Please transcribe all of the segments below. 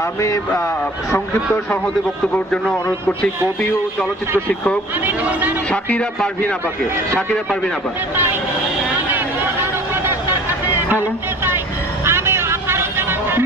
আমি আহ, সংক্ষিপ্ত সংহতি বক্তব্যের জন্য অনুরোধ করছি কবি ও চলচ্চিত্র শিক্ষক শাকিরা পারভিন আপাকে শাকিরা পারভিন আপা। হ্যালো।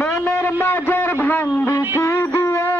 মনের মাঝের ভাঙ্গি কি দিয়ে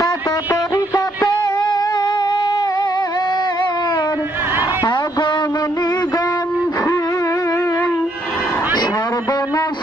তাতে তরিকাতে অগম নিগম ফুল সর্বনাশ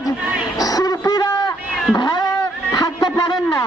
পারেন না।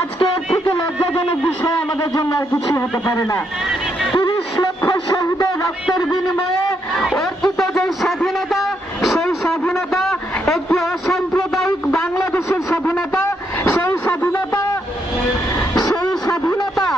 আজকে এর থেকে লজ্জাজনক বিষয় আমাদের জন্য আর কিছু হতে পারে না। তিরিশ লক্ষ শহীদের রক্তের বিনিময়ে অর্জিত যে স্বাধীনতা, সেই স্বাধীনতা একটি অসাম্প্রদায়িক বাংলাদেশের স্বাধীনতা, সেই স্বাধীনতা সেই স্বাধীনতা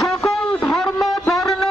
সকল ধর্ম, বর্ণ,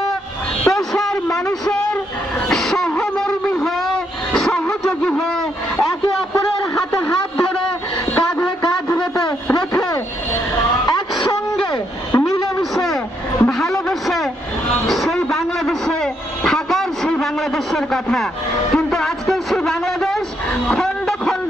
পেশার মানুষের সহমর্মী হয়ে, সহযোগী হয়ে একে অপরের বাংলাদেশের কথা। কিন্তু আজকে সেই বাংলাদেশ খণ্ড খণ্ড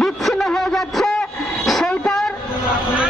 বিচ্ছিন্ন হয়ে যাচ্ছে, সেইটার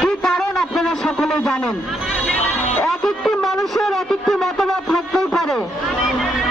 কি কারণ আপনারা সকলে জানেন। এক একটি মানুষের এক একটি মতবাদ থাকতেই পারে।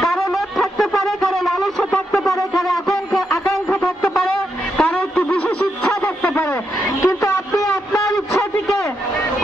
কারও লোভ থাকতে পারে, কারও লালসা থাকতে পারে, কারও আকাঙ্ক্ষা আকাঙ্ক্ষা থাকতে পারে, কারও একটি বিশেষ ইচ্ছা থাকতে পারে। কিন্তু আপনি আপনার ইচ্ছাটিকে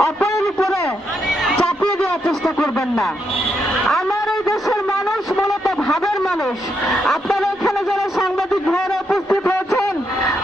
অপরের উপরে চাপিয়ে দেওয়ার চেষ্টা করবেন না আমার এই দেশের মানুষ মূলত ভাবের মানুষ। আপনারা এখানে যারা সাংবাদিক ভাইয়েরা উপস্থিত হয়েছেন,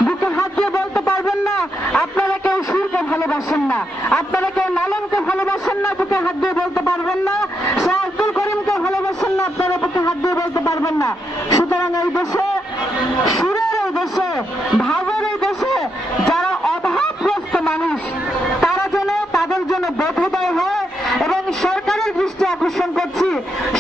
বুকে হাত দিয়ে বলতে পারবেন না, আপনারা কেউ সুরকে ভালোবাসেন না, আপনারা কেউ নালনকে ভালোবাসেন না, বুকে হাত দিয়ে বলতে পারবেন না, শাহ করিমকে ভালোবাসেন না, আপনারা বুকে হাত দিয়ে বলতে পারবেন না। সুতরাং এই দেশে, সুরের এই দেশে ভাবের এই দেশে যারা অভাবগ্রস্ত মানুষ তারা যেন তাদের জন্য বোধোদয় হয় এবং সরকারের দৃষ্টি আকর্ষণ করছি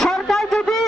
সরকার যদি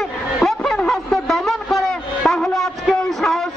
কঠিন হস্তে দমন করে তাহলে আজকে এই সাহস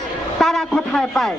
তারা কোথায় পায়?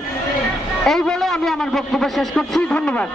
এই বলে আমি আমার বক্তব্য শেষ করছি। ধন্যবাদ।